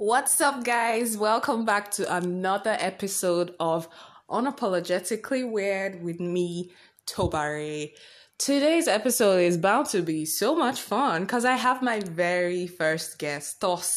What's up, guys? Welcome back to another episode of Unapologetically Weird with me, Tobare. Today's episode is bound to be so much fun because I have my very first guest, thus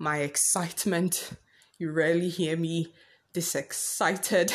my excitement. You rarely hear me this excited.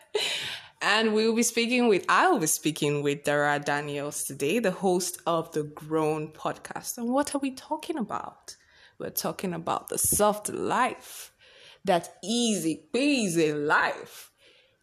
and we'll be speaking with, I'll be speaking with Dara Daniels today, the host of the Grown podcast. And what are we talking about? We're talking about the soft life, that easy peasy life.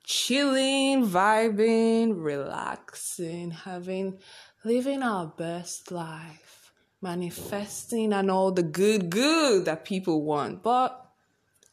Chilling, vibing, relaxing, having, living our best life, manifesting and all the good, good that people want. But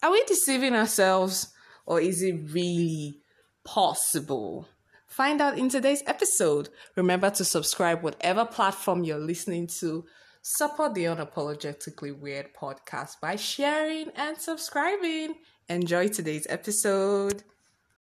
are we deceiving ourselves or is it really possible? Find out in today's episode. Remember to subscribe whatever platform you're listening to Support the Unapologetically Weird podcast by sharing and subscribing. Enjoy today's episode.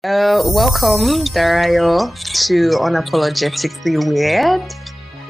Uh, welcome, Darayo, to Unapologetically Weird.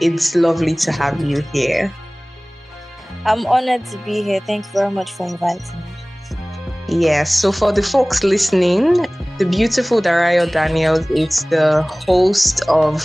It's lovely to have you here. I'm honored to be here. Thank you very much for inviting me. Yes, so for the folks listening, the beautiful Darayo Daniels is the host of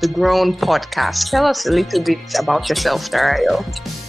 the Grown podcast. Tell us a little bit about yourself, Darayo.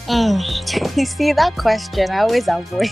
Mm. You see, that question I always avoid.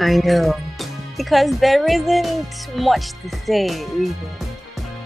I know. Because there isn't much to say, really.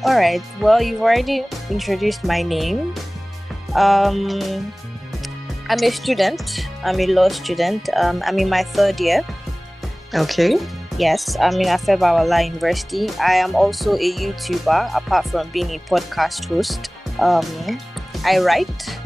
All right. Well, you've already introduced my name. Um, I'm a student. I'm a law student. Um, I'm in my third year. Okay. Yes, I'm in Afe Babalola University. I am also a YouTuber, apart from being a podcast host. Um, I write,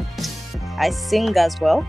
I sing as well,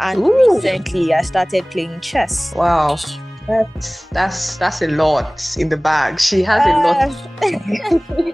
and Ooh. recently I started playing chess. Wow, that's that's that's a lot in the bag. She has a lot. Uh,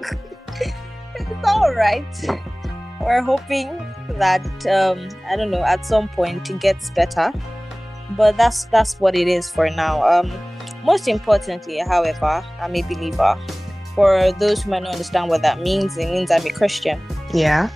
it's all right. We're hoping that um, I don't know at some point it gets better, but that's that's what it is for now. Um, most importantly, however, I'm a believer. For those who might not understand what that means, it means I'm a Christian. Yeah.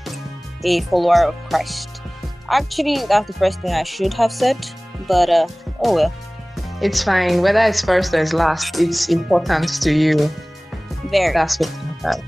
A follower of Christ. Actually, that's the first thing I should have said, but uh, oh well. It's fine. Whether it's first or it's last, it's important to you. Very. That's what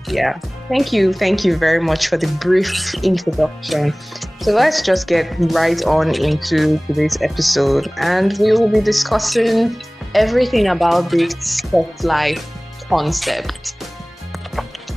yeah. Thank you. Thank you very much for the brief introduction. So let's just get right on into today's episode, and we will be discussing everything about this soft life concept.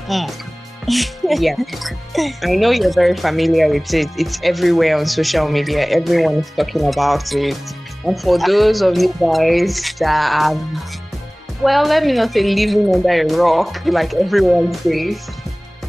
Mm. yeah. I know you're very familiar with it. It's everywhere on social media. Everyone is talking about it. And for those of you guys that are, well, let me not say living under a rock, like everyone says,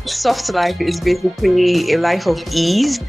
soft life is basically a life of ease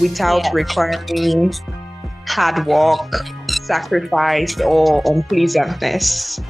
without yeah. requiring hard work, sacrifice or unpleasantness.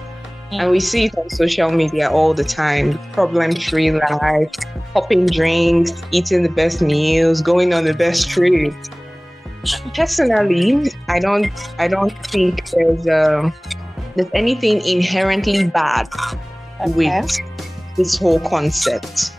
Mm. And we see it on social media all the time. Problem free life, popping drinks, eating the best meals, going on the best trips. Personally, I don't I don't think there's um there's anything inherently bad okay. with this whole concept.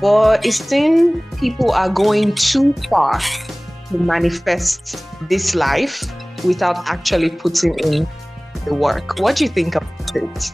But it seems people are going too far to manifest this life without actually putting in the work. What do you think about it?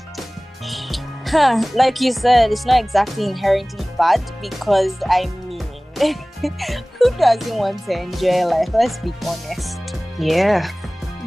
Huh, like you said, it's not exactly inherently bad because I mean, who doesn't want to enjoy life? Let's be honest. Yeah.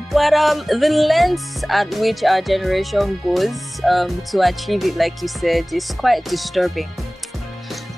But um, the lengths at which our generation goes um, to achieve it, like you said, is quite disturbing.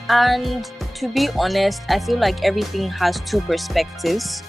And to be honest, I feel like everything has two perspectives.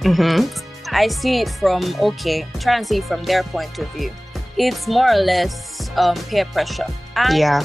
Mm-hmm. I see it from okay, try and see it from their point of view. It's more or less um, peer pressure. And yeah.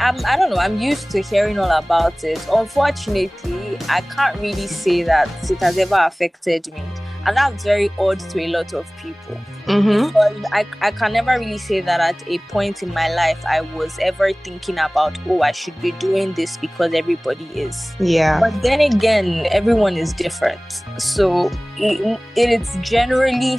I'm, I don't know. I'm used to hearing all about it. Unfortunately, I can't really say that it has ever affected me and that's very odd to a lot of people. Mm-hmm. I, I can never really say that at a point in my life i was ever thinking about oh i should be doing this because everybody is. Yeah. But then again everyone is different. So it, it is generally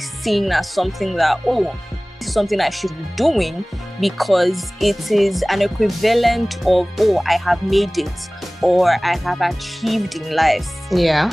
seen as something that oh something i should be doing because it is an equivalent of oh i have made it or i have achieved in life. Yeah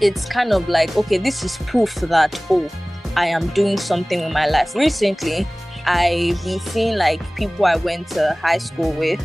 it's kind of like okay this is proof that oh I am doing something with my life. Recently, I've been seeing like people I went to high school with,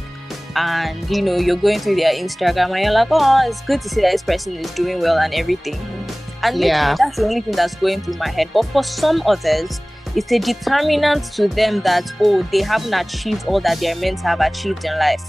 and you know, you're going through their Instagram and you're like, oh, it's good to see that this person is doing well and everything. And yeah. that's the only thing that's going through my head. But for some others, it's a determinant to them that oh, they haven't achieved all that they're meant to have achieved in life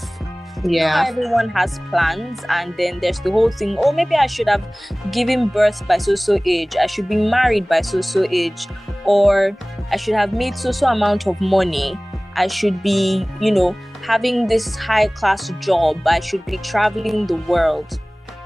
yeah. everyone has plans and then there's the whole thing oh maybe i should have given birth by so so age. I should be married by so so age. Or i should have made so so amount of money. I should be you know having this high class job. I should be traveling the world.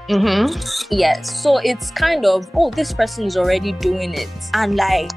Mm-hmm. yes. So it's kind of oh this person is already doing it. And like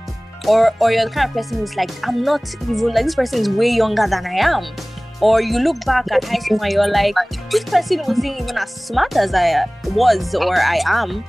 or or you're the kind of person who's like i'm not even like this person is way younger than i am or you look back at high school and you're like, this person wasn't even as smart as I was or I am.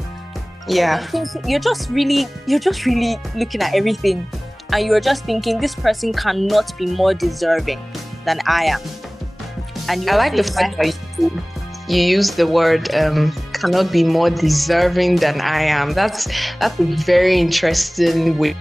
Yeah. You're just really, you're just really looking at everything and you're just thinking this person cannot be more deserving than I am. And I like the fact that you, you use the word um, cannot be more deserving than I am. That's that's a very interesting way.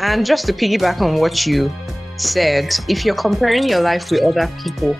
And just to piggyback on what you said, if you're comparing your life with other people,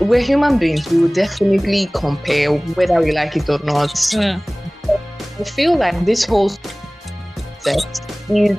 we're human beings. We will definitely compare whether we like it or not. Mm. I feel like this whole set is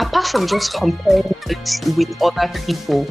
apart from just comparing it with other people,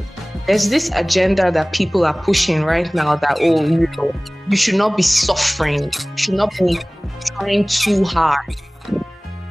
there's this agenda that people are pushing right now that oh you know you should not be suffering, you should not be trying too hard.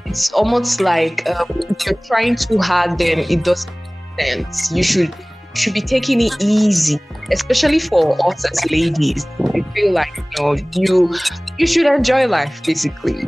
It's almost like um, if you're trying too hard, then it doesn't sense. You should should be taking it easy, especially for us as ladies. I feel like you know you you should enjoy life basically.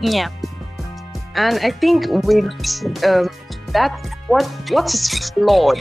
Yeah. And I think with um, that, what what is flawed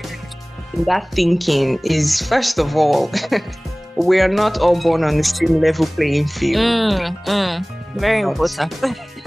in that thinking is first of all, we are not all born on the same level playing field. Mm, mm, very important.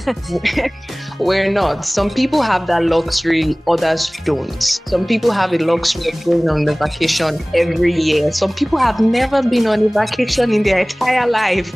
We're not. Some people have that luxury, others don't. Some people have a luxury of going on the vacation every year. Some people have never been on a vacation in their entire life.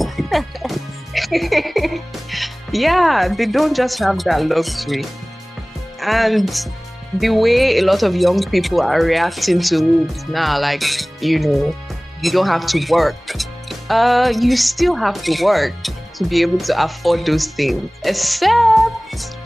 yeah, they don't just have that luxury. And the way a lot of young people are reacting to it now, like, you know, you don't have to work. Uh, you still have to work to be able to afford those things, except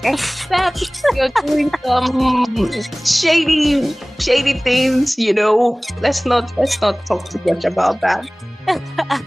except you're doing some shady shady things. You know, let's not let's not talk too much about that.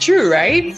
True, right?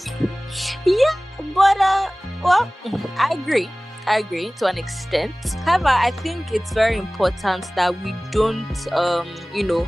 Yeah, but uh, well, I agree. I agree to an extent. However, I think it's very important that we don't, um, you know,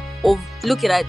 look at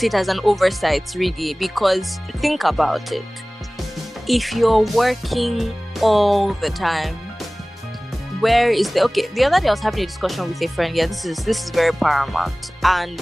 it as an oversight, really, because think about it. If you're working all the time, where is the okay? The other day I was having a discussion with a friend. Yeah, this is this is very paramount, and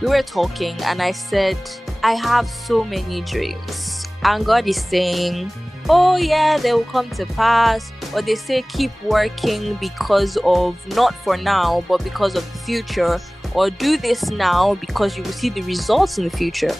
we were talking, and I said I have so many dreams, and God is saying, "Oh yeah, they will come to pass." Or they say keep working because of not for now, but because of the future or do this now because you will see the results in the future.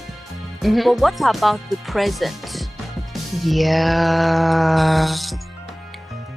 Mm-hmm. But what about the present? Yeah.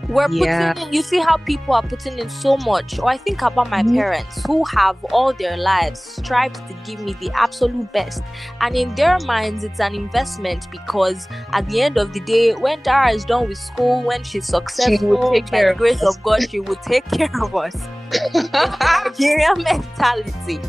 We're yeah. putting in, you see how people are putting in so much. Or I think about my mm-hmm. parents who have all their lives strived to give me the absolute best. And in their minds, it's an investment because at the end of the day, when Dara is done with school, when she's successful, she will take care by the grace of God, she will take care of us. Nigerian mentality.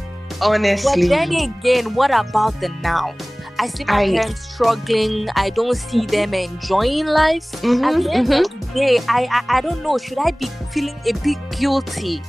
Honestly. But then again, what about the now? I see my I, parents struggling. I don't see them enjoying life. Mm-hmm, At the end mm-hmm. of the day, I, I I don't know. Should I be feeling a bit guilty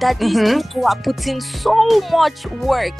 that these mm-hmm. people are putting so much work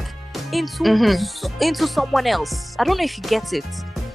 into mm-hmm. into someone else? I don't know if you get it.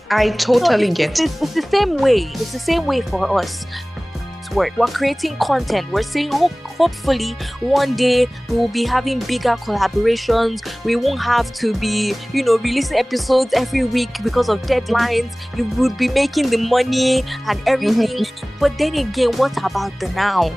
I totally so get it. It's, it's the same way. It's the same way for us work. We're creating content. We're saying hope hopefully one day we will be having bigger collaborations. We won't have to be, you know, releasing episodes every week because of deadlines. You would be making the money and everything. Mm-hmm. But then again, what about the now?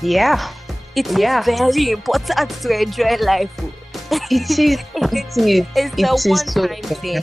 Yeah. It's yeah. very important to enjoy life. It is. It is. it's it a one time so thing.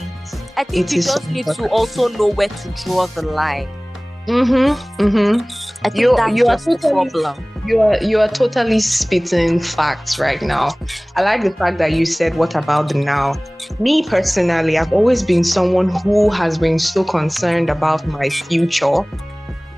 I think it you just need to also know where to draw the line Mm-hmm. Mm-hmm. I think You- that's you are just the totally- problem. You are you are totally spitting facts right now. I like the fact that you said what about the now. Me personally, I've always been someone who has been so concerned about my future.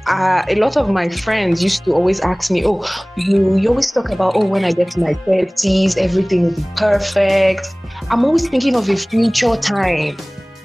Uh, a lot of my friends used to always ask me, "Oh, you you always talk about oh when I get to my thirties, everything will be perfect." I'm always thinking of a future time,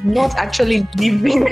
not actually living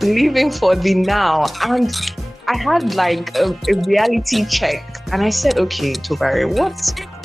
living for the now. And I had like a, a reality check, and I said, "Okay, Tobari, what?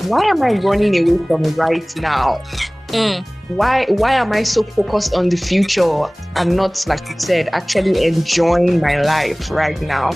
Why am I running away from right now? Mm. Why? Why am I so focused on the future and not, like you said, actually enjoying my life right now?"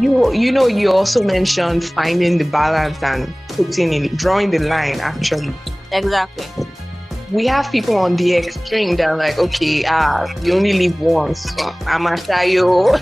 You, you know, you also mentioned finding the balance and putting in, drawing the line. Actually, Exactly. We have people on the extreme that are like, okay, ah, you only live once. So I'm a shayo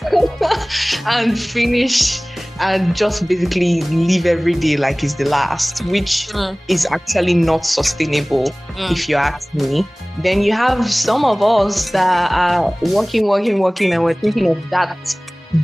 and finish and just basically live every day like it's the last, which Mm. is actually not sustainable Mm. if you ask me. Then you have some of us that are working, working, working, and we're thinking of that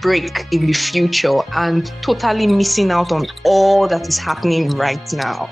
break in the future and totally missing out on all that is happening right now.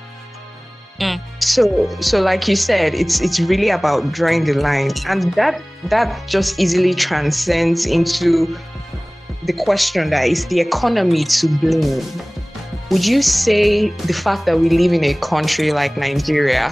Mm. So, so like you said, it's it's really about drawing the line, and that that just easily transcends into the question that is the economy to blame. Would you say the fact that we live in a country like Nigeria,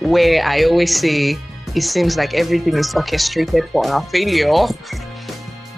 where I always say it seems like everything is orchestrated for our failure,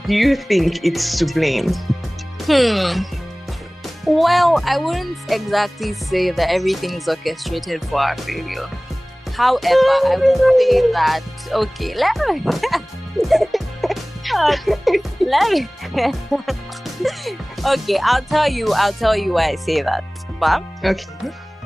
do you think it's to blame? Hmm. Well, I wouldn't exactly say that everything is orchestrated for our failure. However, I would say that okay, let me okay, let me okay, I'll tell you, I'll tell you why I say that. But Okay.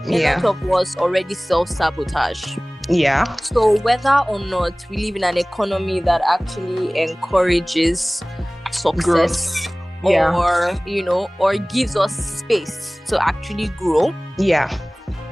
a lot of us already self-sabotage. Yeah. So whether or not we live in an economy that actually encourages success Yeah. or you know or gives us space to actually grow, Yeah.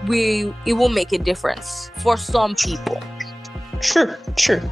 we it will make a difference for some people. True. True.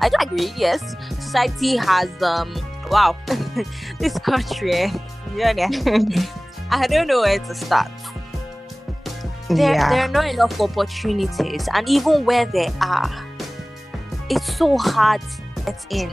I do agree, yes. Society has um wow this country eh, yeah, I don't know where to start. there, yeah. there are not enough opportunities and even where there are it's so hard to get in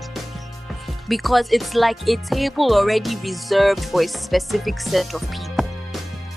because it's like a table already reserved for a specific set of people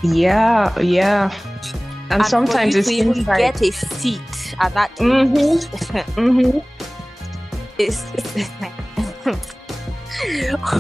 Yeah. Yeah. And, for sometimes you even like get a seat at that table Mhm. Mhm. is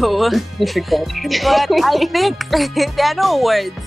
oh, difficult. but i think there are no words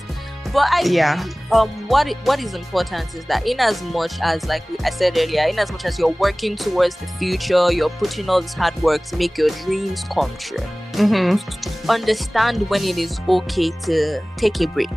but i Yeah. um what what is important is that in as much as like i said earlier in as much as you're working towards the future you're putting all this hard work to make your dreams come true Mm-hmm. understand when it is okay to take a break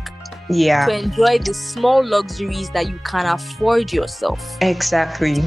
Yeah. to enjoy the small luxuries that you can afford yourself Exactly.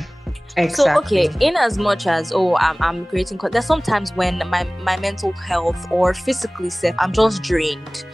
Exactly. so okay in as much as oh i'm, I'm creating there's sometimes when my my mental health or physically self i'm just drained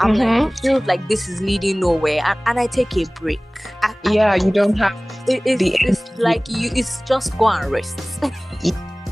i'm like mm-hmm. it feels like this is leading nowhere and, and i take a break I, I- Yeah, you don't have. it, it's, it's like you it's just go and rest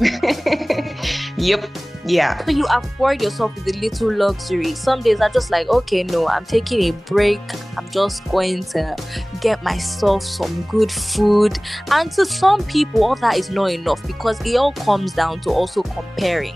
yep. Yeah. so you afford yourself with a little luxury some days i'm just like okay no i'm taking a break i'm just going to get myself some good food and to some people all that is not enough because it all comes down to also comparing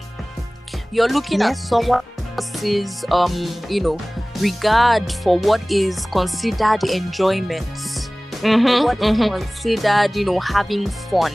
you're looking Yeah. at someone else's um you know regard for what is considered enjoyment Mm-hmm. what is considered you know having fun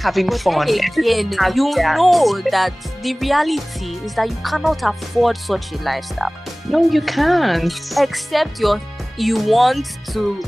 Having But fun. again, you that. know that the reality is that you cannot afford such a lifestyle. No, you can't. Except your you want to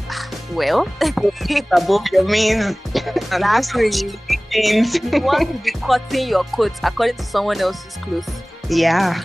well Above your means. And that's really you want to be cutting your coat according to someone else's clothes. Yeah.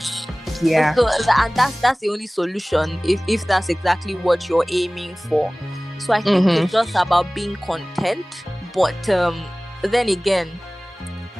Yeah. So and that's that's the only solution if, if that's exactly what you're aiming for. So I think Mhm. it's just about being content, but um then again,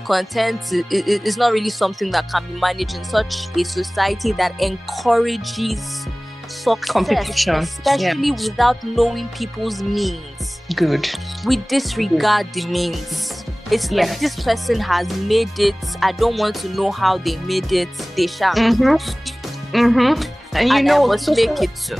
content is not really something that can be managed in such a society that encourages success, Competition, especially without knowing people's means. Good. We disregard the means. It's Yeah. like this person has made it. I don't want to know how they made it. They shall. Mm-hmm. Mm-hmm. And you and know, I must social- make it too.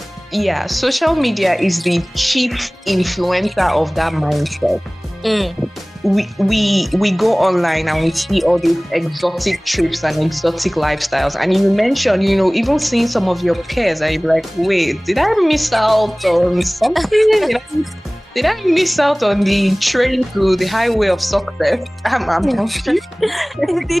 yeah, social media is the chief influencer of that mindset. Mm. we we we go online and we see all these exotic trips and exotic lifestyles and you mentioned you know even seeing some of your peers and you're like wait did i miss out on something did I, miss out on the train to the highway of success i'm, I'm, confused. they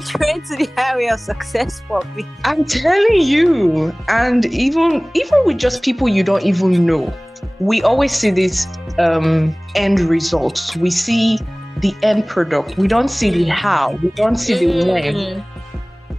train to the highway of success for me. I'm telling you and even even with just people you don't even know we always see this um end results we see the end product we don't see the how we don't see the when Mm.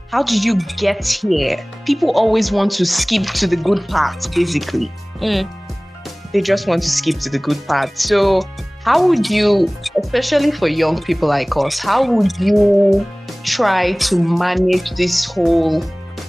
how did you get here? People always want to skip to the good parts, basically. Mm. They just want to skip to the good part. So, how would you, especially for young people like us, how would you try to manage this whole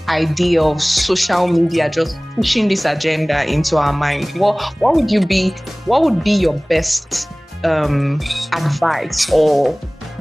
idea of social media just pushing this agenda into our mind? What what would you be what would be your best um advice or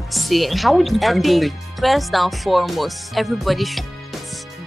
See, how would you handle it? first and foremost, everybody should.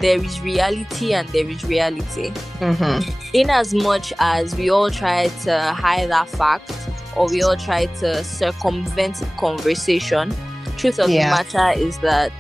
There is reality and there is reality. Mhm. in as much as we all try to hide that fact or we all try to circumvent conversation truth of Yeah. the matter is that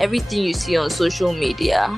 everything you see on social media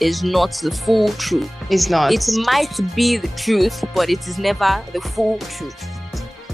is not the full truth It's not. it might be the truth but it is never the full truth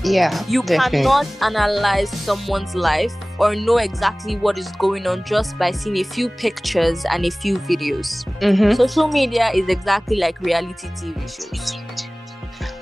yeah. you definitely. cannot analyze someone's life or know exactly what is going on just by seeing a few pictures and a few videos Mhm. social media is exactly like reality tv shows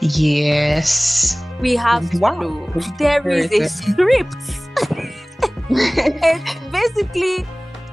Yes. we have Wow. there is a script. it's basically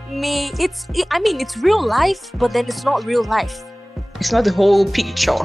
me. It's I mean it's real life, but then it's not real life. it's not the whole picture.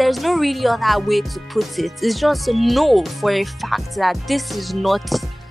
There's no really other way to put it. It's just a know for a fact that this is not.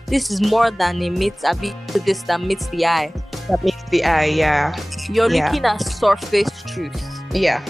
This is more than a meets a bit to this that meets the eye. That meets the eye, yeah. You're Yeah. looking at surface truth. Yeah.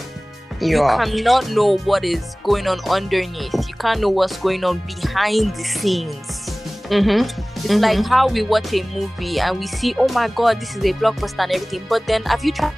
You, you are. cannot know what is going on underneath. You can't know what's going on behind the scenes. Mm-hmm. It's Mhm. like how we watch a movie and we see, oh my god, this is a blockbuster and everything. But then, have you tried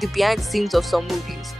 the behind the scenes of some movies?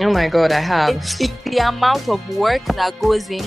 Oh my god, I have. It's, it's the amount of work that goes in.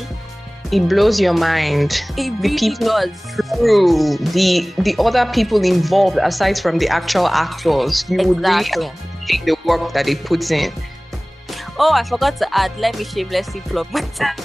It blows your mind. It The really people- does. True. The the other people involved aside from the actual actors, you would really Exactly. think the work that they put in. Oh, I forgot to add. Let me shamelessly plug myself.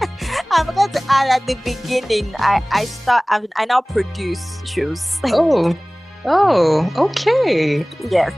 I forgot to add at the beginning. I I start. I, I now produce shows. Oh. Oh, okay. yes,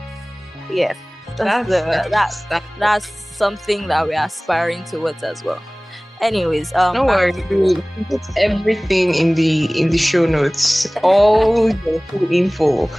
yes. That's, the, that, that's, that's something that we're aspiring towards as well. Anyways, um, no we'll put everything in the in the show notes. All your full info,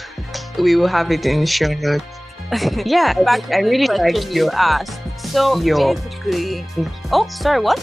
we will have it in the show notes. Yeah, I, back to I really like you your. asked. So your- basically, oh, sorry, what?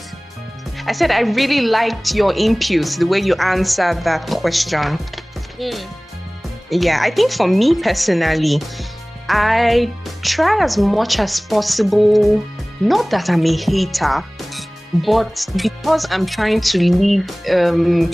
I said I really liked your inputs, the way you answered that question. Mm, Yeah, I think for me personally, I try as much as possible. Not that I'm a hater, but because I'm trying to live um,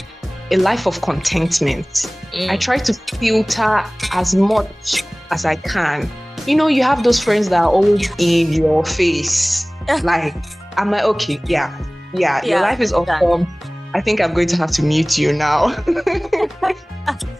a life of contentment, mm. I try to filter as much as I can. You know, you have those friends that are always in your face. like, I'm like, okay, yeah, yeah, your life is done. awesome. I think I'm going to have to mute you now.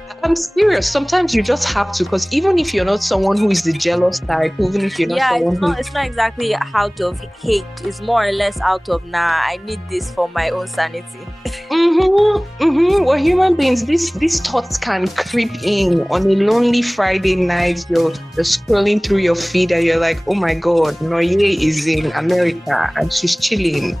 I'm serious. Sometimes you just have to, because even if you're not someone who is the jealous type, even if you're not yeah, someone it's who not, it's not exactly out of hate. It's more or less out of nah. I need this for my own sanity. Mm-hmm, mm-hmm. We're human beings. These these thoughts can creep in on a lonely Friday night. You're, you're scrolling through your feed and you're like, oh my god, Noye is in America and she's chilling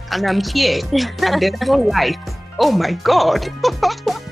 and I'm here and there's no life. Oh my god.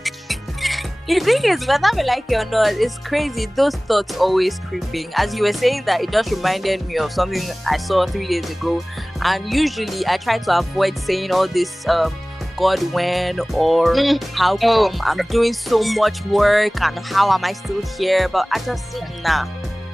The thing is, whether we like it or not, it's crazy. Those thoughts always creeping. As you were saying that, it just reminded me of something I saw three days ago. And usually, I try to avoid saying all this, um, God when or Mm. how Oh. come I'm doing so much work and how am I still here? But I just nah.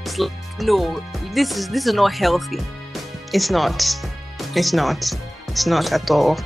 It's like, no, this is this is not healthy. It's not. It's not. It's not at all.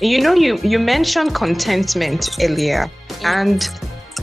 You know, you you mentioned contentment earlier, and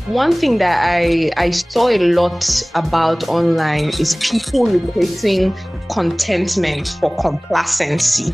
one thing that I I saw a lot about online is people replacing contentment for complacency,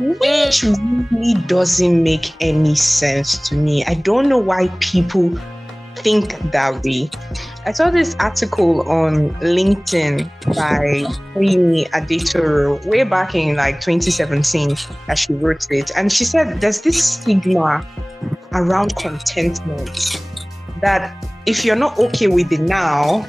which really doesn't make any sense to me. I don't know why people think that way. I saw this article on LinkedIn by Queenie Adetoro way back in like 2017 that she wrote it. And she said there's this stigma around contentment that if you're not okay with the now,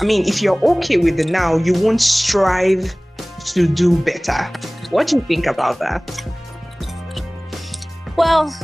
I mean, if you're okay with the now, you won't strive to do better. What do you think about that? Well,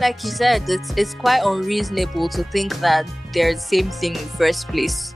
like you said, it's it's quite unreasonable to think that they're the same thing in the first place.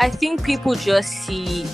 I think people just see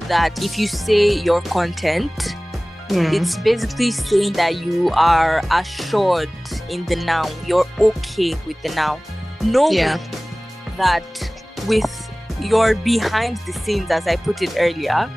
that if you say you're content, Hmm. it's basically saying that you are assured in the now. You're okay with the now. Knowing Yeah. that with your behind the scenes, as I put it earlier,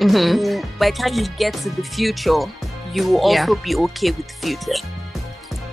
Mhm. you, by the time you get to the future, you will Yeah. also be okay with the future.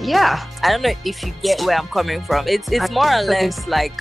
Yeah. I don't know if you get where I'm coming from. It's it's I more or less like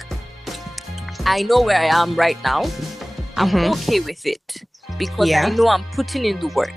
I know where I am right now. I'm Mhm. okay with it because Yeah. I know I'm putting in the work.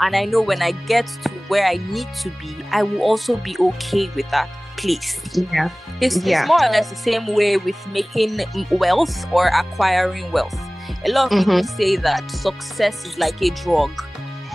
And I know when I get to where I need to be, I will also be okay with that place. Yeah. It's, Yeah. it's more or less the same way with making wealth or acquiring wealth. A lot of people Mhm. say that success is like a drug.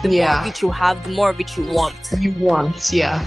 The more of it you have, the more of it you want. You want, yeah.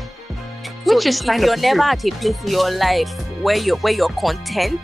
So Which is if kind you're of never true. at a place in your life where you're where you're content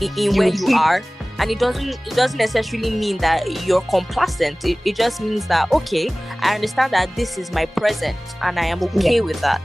in, in You where you are and it doesn't it doesn't necessarily mean that you're complacent it, it just means that okay i understand that this is my present and i am okay with that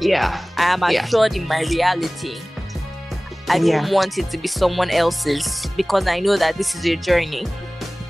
Yeah. i am Yeah. assured in my reality i don't Yeah. want it to be someone else's because i know that this is a journey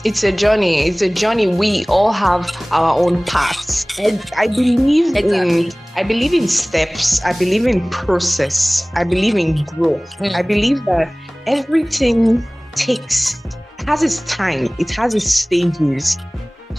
It's a journey. It's a journey. We all have our own paths. and I believe Exactly. in I believe in steps. I believe in process. I believe in growth. Mm. I believe that everything takes has its time. It has its stages.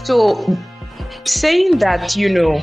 So saying that, you know,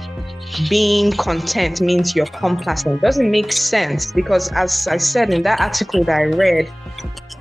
being content means you're complacent doesn't make sense because as I said in that article that I read,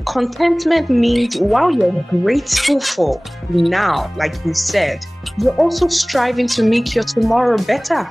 contentment means while you're grateful for now, like you said, you're also striving to make your tomorrow better.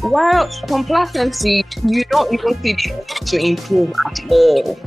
While complacency, you don't even see the need to improve at all.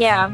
Yeah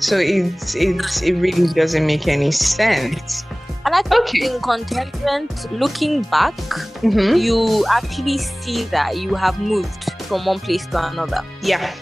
So it's it's it really doesn't make any sense. and i think Okay. in contentment looking back Mm-hmm. you actually see that you have moved from one place to another Yeah.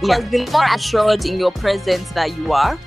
Because the more assured in your presence that you are,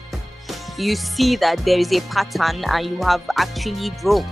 you see that there is a pattern and you have actually grown.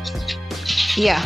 Yeah.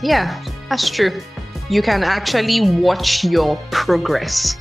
Yeah, that's true. You can actually watch your progress.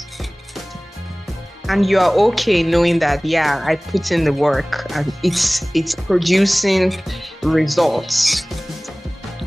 And you are okay knowing that yeah, I put in the work and it's it's producing results.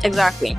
Exactly.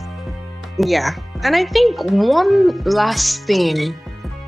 Yeah. And I think one last thing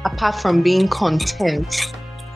apart from being content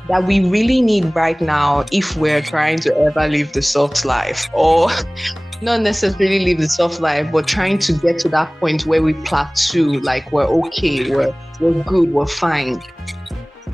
that we really need right now if we're trying to ever live the soft life or not necessarily live the soft life but trying to get to that point where we plateau like we're okay we're, we're good we're fine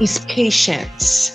is patience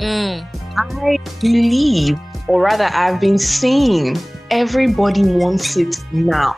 Mm. i believe or rather i've been seeing everybody wants it now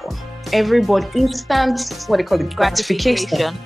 everybody instant what they call it gratification Gratification.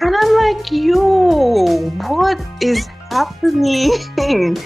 and I'm like, yo, what is happening?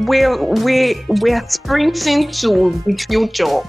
We're we're we're sprinting to the future.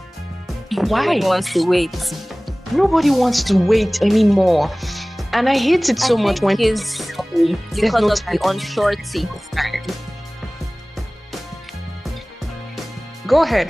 Why? Nobody wants to wait. Nobody wants to wait anymore. And I hate it so I much when it's because no of time. the unsurety. Go ahead.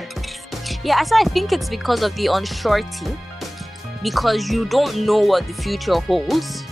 Yeah, I said I think it's because of the unsurety. Because you don't know what the future holds.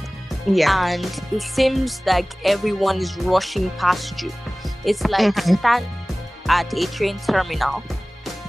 Yeah. and it seems like everyone is rushing past you. It's like Mhm. stand at a train terminal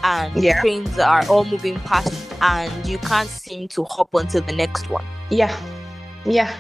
and Yeah. trains are all moving past and you can't seem to hop onto the next one. Yeah. Yeah.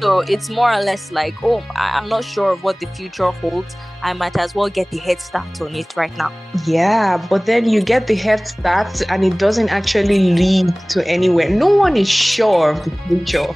So it's more or less like, oh, I'm not sure of what the future holds. I might as well get the head start on it right now. Yeah, but then you get the head start and it doesn't actually lead to anywhere. No one is sure of the future.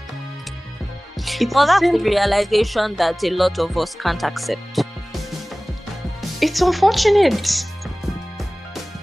It's Well, that's the realization that a lot of us can't accept. it's unfortunate.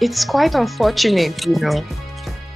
It's quite unfortunate, you know.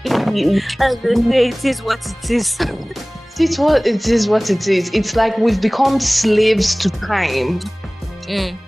As they say, it is what it is. It's what it is what it is. It's like we've become slaves to time. Mm.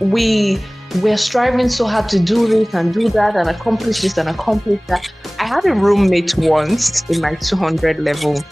We we're striving so hard to do this and do that and accomplish this and accomplish that. I had a roommate once in my 200 level,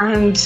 and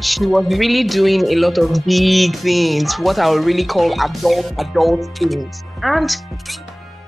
she was really doing a lot of big things, what I would really call adult adult things. And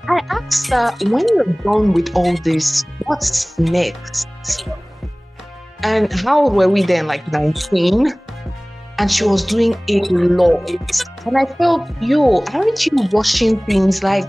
I asked her, when you're done with all this, what's next? And how old were we then? Like 19? And she was doing a lot. And I felt, yo, aren't you rushing things? Like,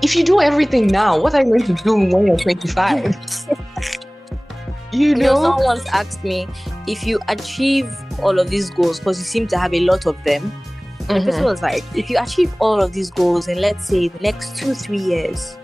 if you do everything now, what are you going to do when you're 25? you You know, know? someone once asked me if you achieve all of these goals, because you seem to have a lot of them. The Mm-hmm. person was like, if you achieve all of these goals in, let's say, the next two, three years,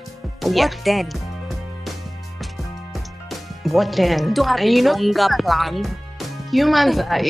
Yeah. what then? What then? Don't have and a you know, longer plan. humans are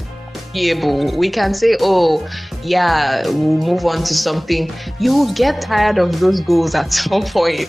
able. We can say, oh, yeah, we'll move on to something. You will get tired of those goals at some point.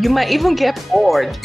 You might even get bored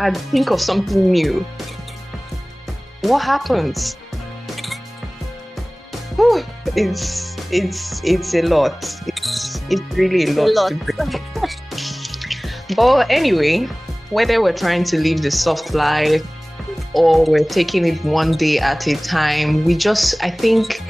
and think of something new. What happens? Whew, it's it's it's a lot. It's it's really a A lot. lot. to. But anyway, whether we're trying to live the soft life or we're taking it one day at a time, we just I think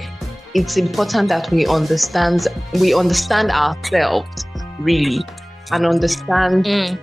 it's important that we understand we understand ourselves really and understand Mm.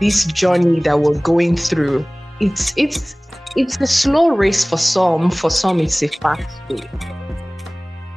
this journey that we're going through. It's it's it's a slow race for some, for some it's a fast race.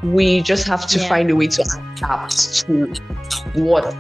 We just have to Yeah. find a way to adapt to what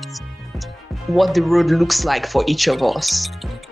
what the road looks like for each of us.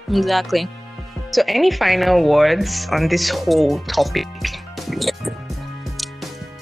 Exactly. So any final words on this whole topic?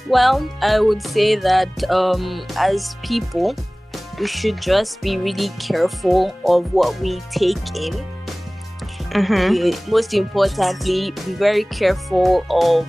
Well, I would say that um, as people, we should just be really careful of what we take in. Mm-hmm. Most importantly, be very careful of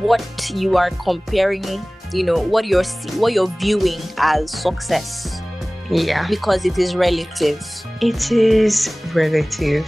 what you are comparing. You know what you're what you're viewing as success Yeah. because it is relative. It is relative.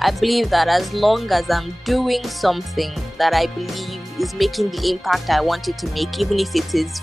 I believe that as long as I'm doing something that I believe is making the impact I want it to make, even if it is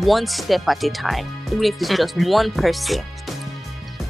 one step at a time, even if it's just mm-hmm. one person,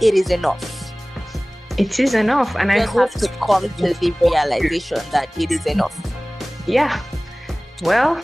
it is enough. It is enough. And You I just hope have to come to the realization that it is enough. Yeah. Well,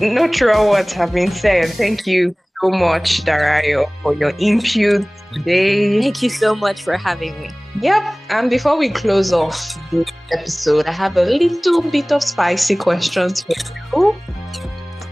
no true words have been said. Thank you so much, Darayo, for your input today. Thank you so much for having me. Yep. And before we close off this episode, I have a little bit of spicy questions for you.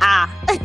Ah,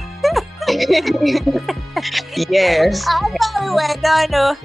yes. I thought we were done. Oh.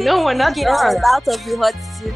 No, we're not Thinking I was done. out of the hot seat.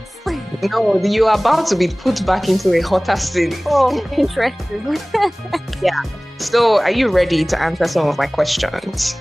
No, you are about to be put back into a hotter seat. oh, interesting. Yeah. So, are you ready to answer some of my questions?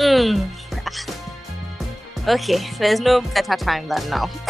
Mm. Okay, there's no better time than now.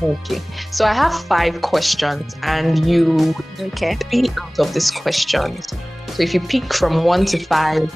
Okay. So, I have five questions, and you Okay. three out of these questions. So if you pick from one to five,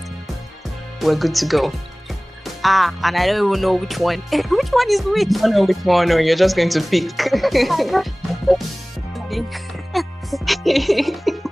we're good to go. Ah, and I don't even know which one. which one is which? I don't know which one, or you're just going to pick.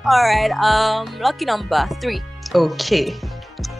All right. Um, lucky number three. okay.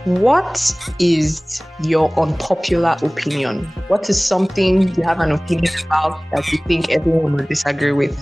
What is your unpopular opinion? What is something you have an opinion about that you think everyone will disagree with?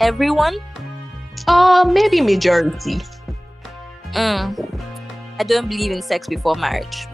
Everyone. Uh, maybe majority. Mm. I don't believe in sex before marriage.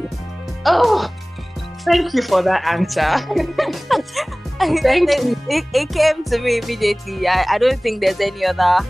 Oh, thank you for that answer. Thank it, you. It, it came to me immediately. I, I don't think there's any other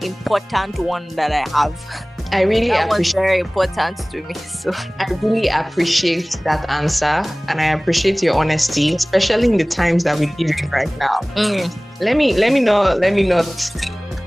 important one that I have. I really That was appreciate very important to me. So I really appreciate that answer and I appreciate your honesty, especially in the times that we live in right now. mm. Let me let me not let me not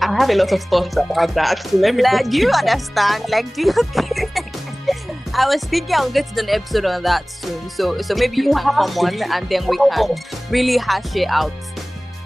I have a lot of thoughts about that. So let me. Like, do you understand? Like, do you? I was thinking I'll get to do an episode on that soon. So, so maybe you can come on and then we can really hash it out.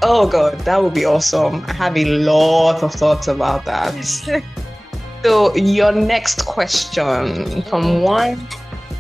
Oh god, that would be awesome. I have a lot of thoughts about that. so your next question from one,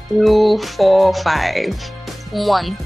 two, four, five. One.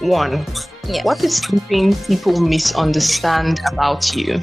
One. Yeah. What is something people misunderstand about you?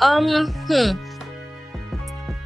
Um. Hmm.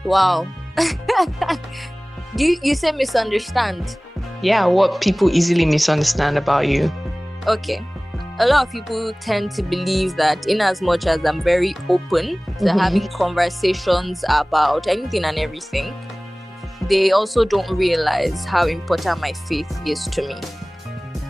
Wow. Do you, you say misunderstand? Yeah, what people easily misunderstand about you. Okay. A lot of people tend to believe that, in as much as I'm very open to Mhm. having conversations about anything and everything, they also don't realize how important my faith is to me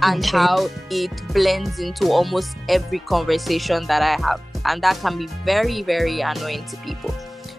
and Okay. how it blends into almost every conversation that I have. And that can be very, very annoying to people.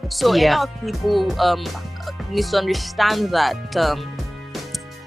So, a lot of people um, misunderstand that. Um,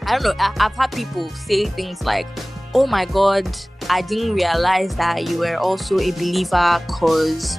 I don't know. I, I've had people say things like, "Oh my God, I didn't realize that you were also a believer." Because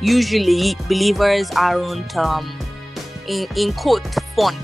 usually believers aren't, um, in in quote, fun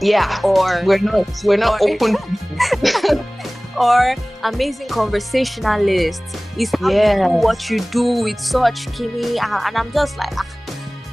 Yeah. or We're not we're not Or- open or amazing conversationalists. Yes. what you do with such Kimmy, uh, and I'm just like. "Ah,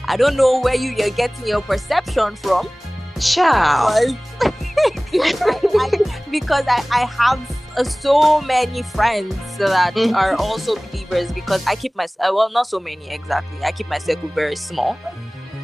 I don't know where you, you're getting your perception from. because because I, I have uh, so many friends that Mhm. are also believers because I keep my well not so many exactly I keep my circle very small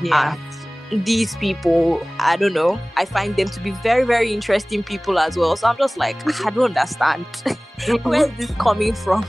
Yeah. and these people I don't know I find them to be very very interesting people as well so I'm just like I don't understand Mhm. where is this coming from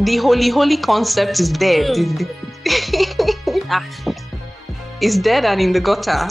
the holy holy concept is dead. Mm. Ah. It's dead and in the gutter.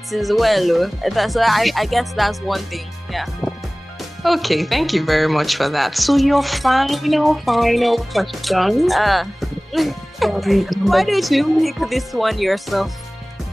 it is as well oh. that's I, I guess that's one thing yeah Okay, thank you very much for that. So your final, final question. uh, why number did you pick this one yourself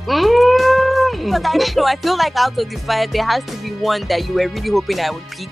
Mm. But I don't know. I feel like out of the five, there has to be one that you were really hoping I would pick.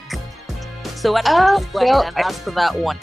So why don't Uh, you go ahead and I- ask for that one?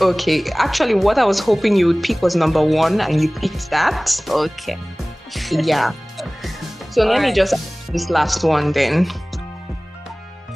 Okay, actually, what I was hoping you would pick was number one, and you picked that. Okay. Yeah. So let me just ask this last one then.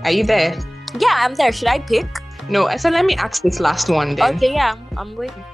Are you there? Yeah, I'm there. Should I pick? No, I said let me ask this last one then. Okay, yeah, I'm, I'm waiting.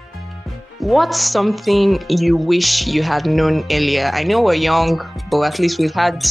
What's something you wish you had known earlier? I know we're young, but at least we've had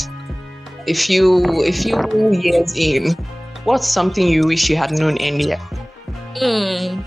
a few a few years in. What's something you wish you had known earlier? Hmm.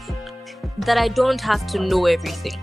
That I don't have to know everything.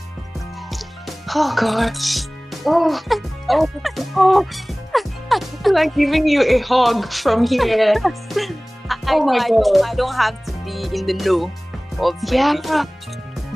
Oh gosh. Oh, oh, oh. I feel like giving you a hug from here. I, Oh my I, don't, God. I don't have to be in the know of everything. Yeah,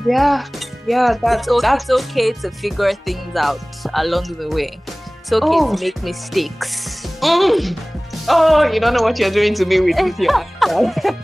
yeah, yeah. It's, That's o- that's it's okay to figure things out along the way. It's okay Oh. to make mistakes. Mm. Oh, you don't know what you're doing to me with your.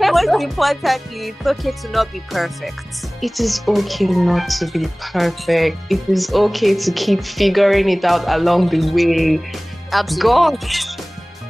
Most importantly, it's okay to not be perfect. It is okay not to be perfect. It is okay to keep figuring it out along the way. Absolutely. Gosh,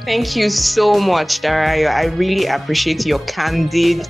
thank you so much, Darayo. I really appreciate your candid,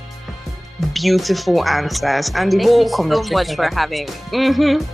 beautiful answers and the Thank whole you so much for having me. Mhm.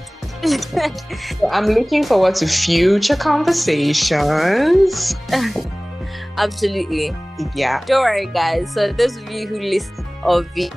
So I'm looking forward to future conversations. Absolutely. Yeah. Don't worry, guys. So those of you who listen of it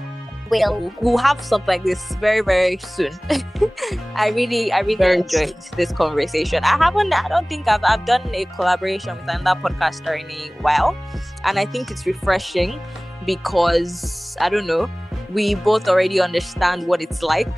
will will have stuff like this very very soon. I really I really Very enjoyed this conversation. I haven't I don't think I've I've done a collaboration with another podcaster in a while, and I think it's refreshing because I don't know we both already understand what it's like,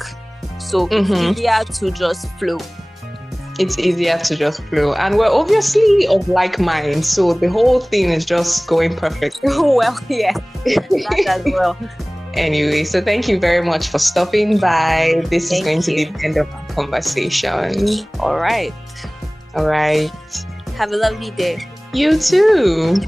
so Mhm. it's easier to just flow. It's easier to just flow. And we're obviously of like mind. So the whole thing is just going perfect. well, yeah, that as well. Anyway, so thank you very much for stopping by. This Thank is going to be the end of our conversation. All right. All right. Have a lovely day. You too.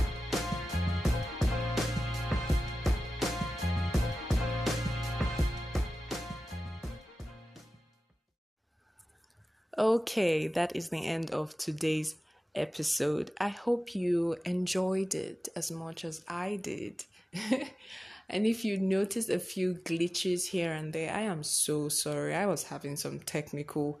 That is the end of today's episode. I hope you enjoyed it as much as I did. and if you notice a few glitches here and there, I am so sorry. I was having some technical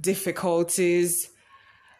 difficulties,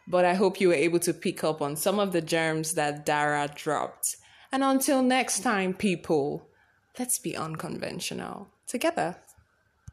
but I hope you were able to pick up on some of the germs that Dara dropped. And until next time, people, let's be unconventional together.